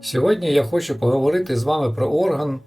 Сьогодні я хочу поговорити з вами про орган,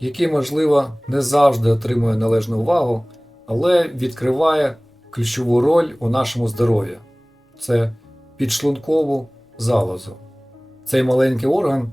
який, можливо, не завжди отримує належну увагу, але відкриває ключову роль у нашому здоров'ї це підшлункову залозу. Цей маленький орган,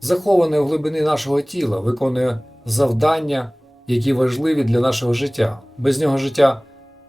захований у глибини нашого тіла, виконує завдання, які важливі для нашого життя. Без нього життя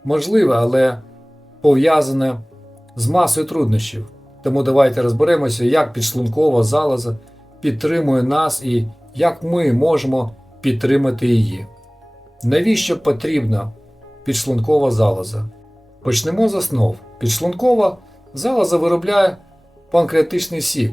можливе, але пов'язане з масою труднощів. Тому давайте розберемося, як підшлункова залоза підтримує нас і як ми можемо підтримати її. Навіщо потрібна підшлункова залоза? Почнемо з основ. Підшлункова залоза виробляє панкреатичний сік,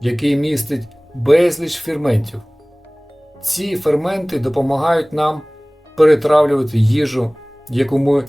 який містить безліч ферментів. Ці ферменти допомагають нам перетравлювати їжу, яку ми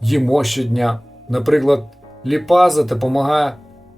їмо щодня. Наприклад, ліпаза допомагає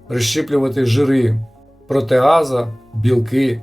розщеплювати жири, протеаза білки,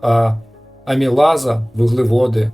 а амілаза вуглеводи.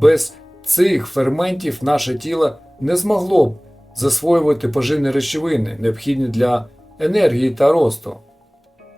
Без цих ферментів наше тіло не змогло б засвоювати поживні речовини, необхідні для енергії та росту.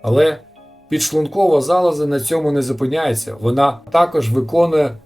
Але підшлункова залоза на цьому не зупиняється, вона також виконує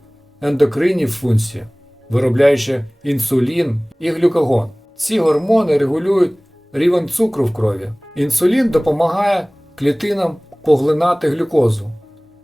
ендокринні функції, виробляючи інсулін і глюкагон. Ці гормони регулюють рівень цукру в крові. Інсулін допомагає клітинам поглинати глюкозу,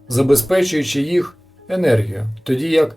забезпечуючи їх енергію, тоді як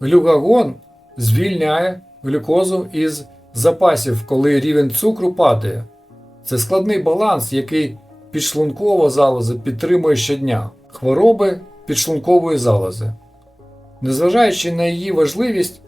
глюкагон звільняє глюкозу із запасів, коли рівень цукру падає. Це складний баланс, який підшлункова залоза підтримує щодня. Хвороби підшлункової залози. Незважаючи на її важливість,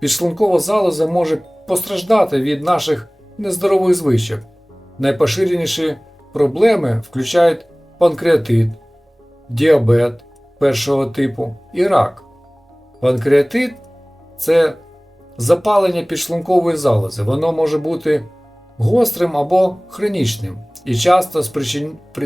підшлункова залоза може постраждати від наших нездорових звичок. Найпоширеніші проблеми включають панкреатит, діабет першого типу і рак. Панкреатит це запалення підшлункової залози. Воно може бути гострим або хронічним і часто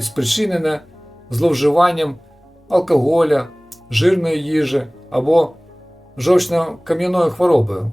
спричинене зловживанням алкоголя, жирної їжі або жовчно-кам'яною хворобою.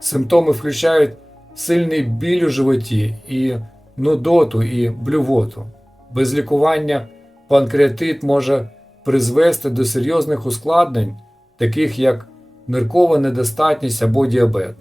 Симптоми включають сильний біль у животі і нудоту і блювоту. Без лікування панкреатит може призвести до серйозних ускладнень, таких як ниркова недостатність або діабет.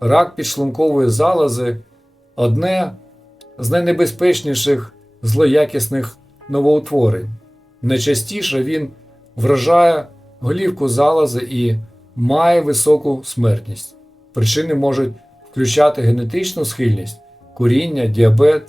Рак підшлункової залози одне з найнебезпечніших злоякісних новоутворень. Найчастіше він вражає голівку залози і має високу смертність. Причини можуть включати генетичну схильність, куріння, діабет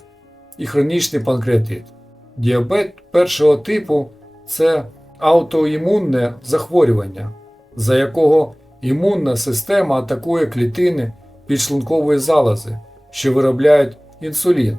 і хронічний панкреатит. Діабет першого типу це аутоімунне захворювання, за якого імунна система атакує клітини підшлункової залози, що виробляють інсулін.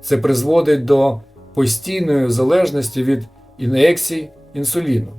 Це призводить до постійної залежності від ін'єкцій інсуліну.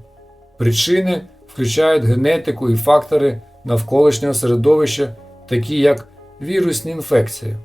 Причини включають генетику і фактори навколишнього середовища, такі як вірусні інфекції.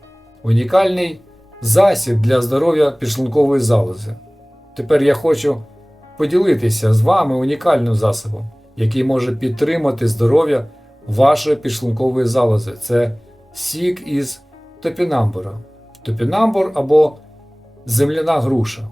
Унікальний засіб для здоров'я підшлункової залози. Тепер я хочу поділитися з вами унікальним засобом, який може підтримати здоров'я вашої підшлункової залози. Це сік із топінамбура. Топінамбур або земляна груша,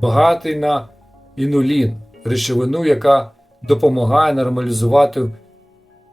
багатий на інулін, речовину, яка допомагає нормалізувати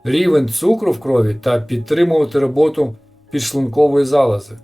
рівень цукру в крові та підтримувати роботу підшлункової залози.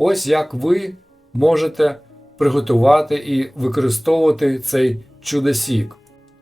Ось як ви можете приготувати і використовувати цей чудосік.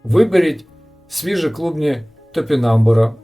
Виберіть свіжі клубні топінамбура.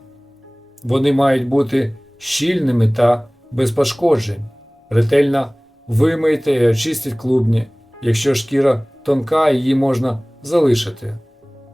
Вони мають бути щільними та без пошкоджень. Ретельно вимийте і очистіть клубні. Якщо шкіра тонка, її можна залишити.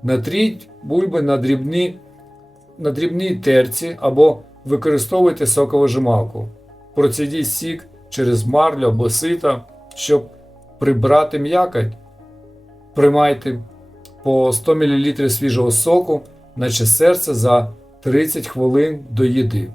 Натріть бульби на дрібні, на дрібній терці або використовуйте соковижималку. Процідіть сік через марлю або сито, щоб прибрати м'якоть. Приймайте по 100 мл свіжого соку, наче серце за 30 хвилин до їди.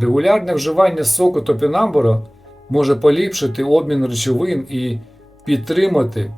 Регулярне вживання соку топінамбура може поліпшити обмін речовин і підтримати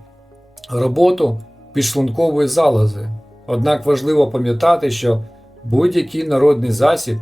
роботу підшлункової залози. Однак важливо пам'ятати, що будь-який народний засіб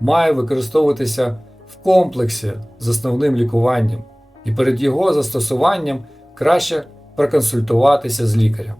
має використовуватися в комплексі з основним лікуванням, і перед його застосуванням краще проконсультуватися з лікарем.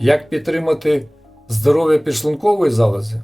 Як підтримати здоров'я підшлункової залози?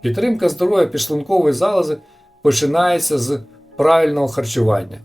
Підтримка здоров'я підшлункової залози починається з правильного харчування.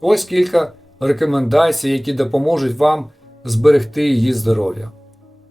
Ось кілька рекомендацій, які допоможуть вам зберегти її здоров'я.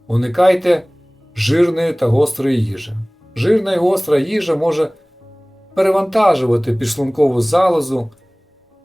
Уникайте жирної та гострої їжі. Жирна і гостра їжа може перевантажувати підшлункову залозу.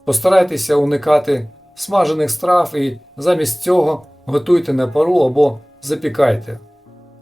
Постарайтеся уникати смажених страв і замість цього готуйте на пару або запікайте.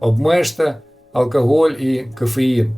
Обмежте алкоголь і кофеїн.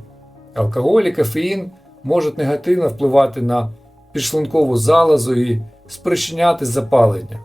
Алкоголь і кофеїн можуть негативно впливати на підшлункову залозу і спричиняти запалення.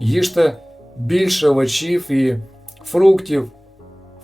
Їжте більше овочів і фруктів.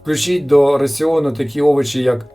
Включіть до раціону такі овочі, як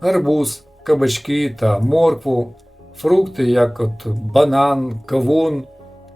гарбуз, кабачки та моркву, фрукти, як от банан, кавун,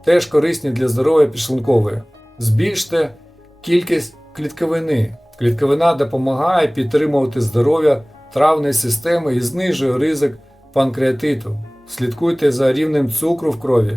теж корисні для здоров'я підшлункової. Збільште кількість клітковини. Клітковина допомагає підтримувати здоров'я травної системи і знижує ризик панкреатиту. Слідкуйте за рівнем цукру в крові.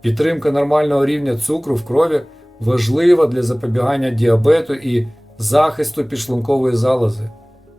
Підтримка нормального рівня цукру в крові важлива для запобігання діабету і захисту підшлункової залози.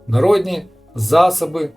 Народні засоби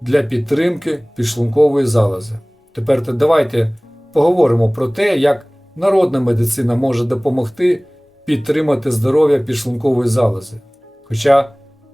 для підтримки підшлункової залози. Тепер давайте поговоримо про те, як народна медицина може допомогти підтримати здоров'я підшлункової залози. Хоча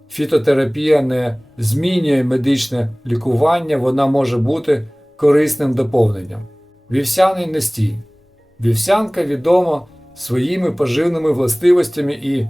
фітотерапія не змінює медичне лікування, вона може бути корисним доповненням. Вівсяний настій. Вівсянка відома своїми поживними властивостями і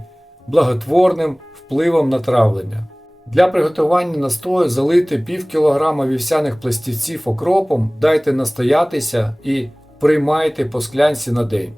благотворним впливом на травлення. Для приготування настою залити пів кілограма вівсяних пластівців окропом, дайте настоятися і приймайте по склянці на день.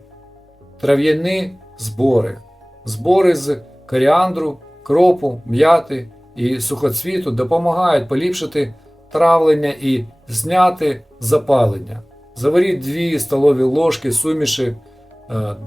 Трав'яні збори. Збори з коріандру, кропу, м'яти і сухоцвіту допомагають поліпшити травлення і зняти запалення. Заваріть 2 столові ложки суміші е,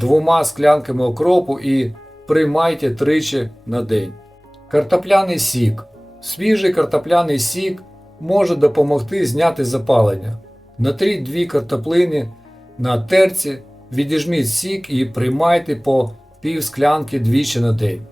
двома склянками окропу і приймайте тричі на день. Картопляний сік. Свіжий картопляний сік може допомогти зняти запалення. Натріть дві картоплини на терці, відіжміть сік і приймайте по пів склянки двічі на день.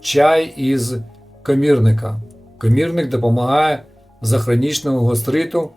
Чай із комірника. Комірник допомагає за хронічного гостриту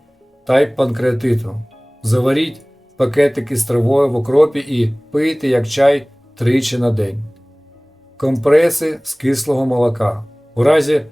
та й панкреатиту. Заваріть пакетики з травою в окропі і пийте як чай тричі на день. Компреси з кислого молока. У разі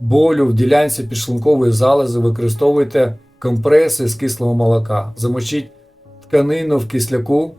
болю в ділянці підшлункової залози використовуйте компреси з кислого молока. Замочіть тканину в кисляку,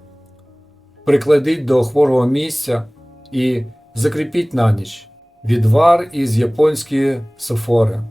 прикладіть до хворого місця і закріпіть на ніч. Відвар із японської софори.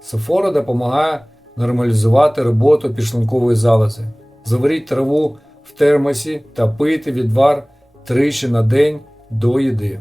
Софора допомагає нормалізувати роботу підшлункової залози. Заваріть траву в термосі та пийте відвар тричі на день до їди.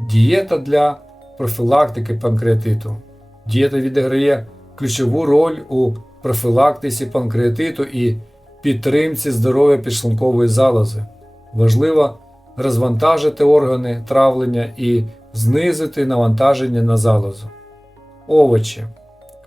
Дієта для профілактики панкреатиту. Дієта відіграє ключову роль у профілактиці панкреатиту і підтримці здоров'я підшлункової залози. Важливо розвантажити органи травлення і знизити навантаження на залозу. Овочі.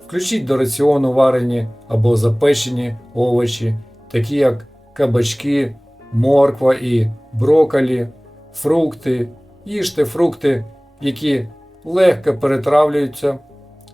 Включіть до раціону варені або запечені овочі, такі як кабачки, морква і брокколі, фрукти, їжте фрукти, які легко перетравлюються,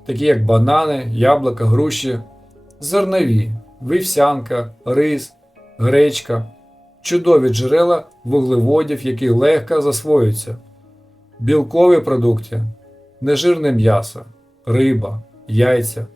такі як банани, яблука, груші, зернові, вівсянка, рис, гречка, чудові джерела вуглеводів, які легко засвоюються, білкові продукти, нежирне м'ясо, риба, яйця,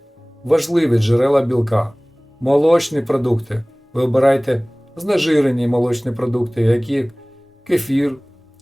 важливі джерела білка, молочні продукти. Вибирайте знежирені молочні продукти, які кефір,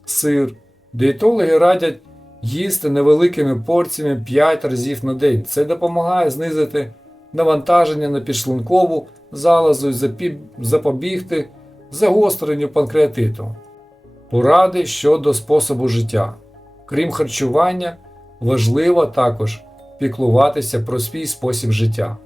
сир. Дієтологи радять їсти невеликими порціями 5 разів на день. Це допомагає знизити навантаження на підшлункову залозу і запобігти загостренню панкреатиту. Поради щодо способу життя. Крім харчування, важливо також піклуватися про свій спосіб життя,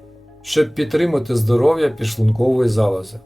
щоб підтримати здоров'я підшлункової залози.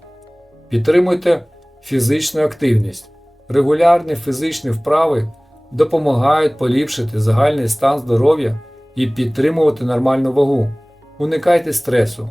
Підтримуйте фізичну активність. Регулярні фізичні вправи допомагають поліпшити загальний стан здоров'я і підтримувати нормальну вагу. Уникайте стресу.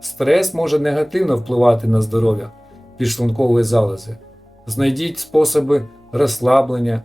Стрес може негативно впливати на здоров'я підшлункової залози. Знайдіть способи розслаблення,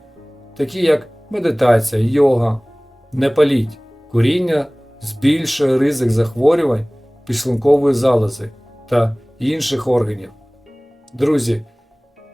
такі як медитація, йога. Не паліть. Куріння збільшує ризик захворювань підшлункової залози та інших органів. Друзі,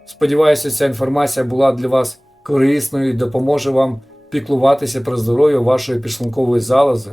сподіваюся, ця інформація була для вас корисною і допоможе вам піклуватися про здоров'я вашої підшлункової залози.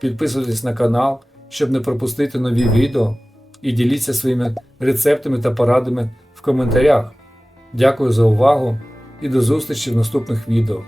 Підписуйтесь на канал, щоб не пропустити нові відео і діліться своїми рецептами та порадами в коментарях. Дякую за увагу і до зустрічі в наступних відео.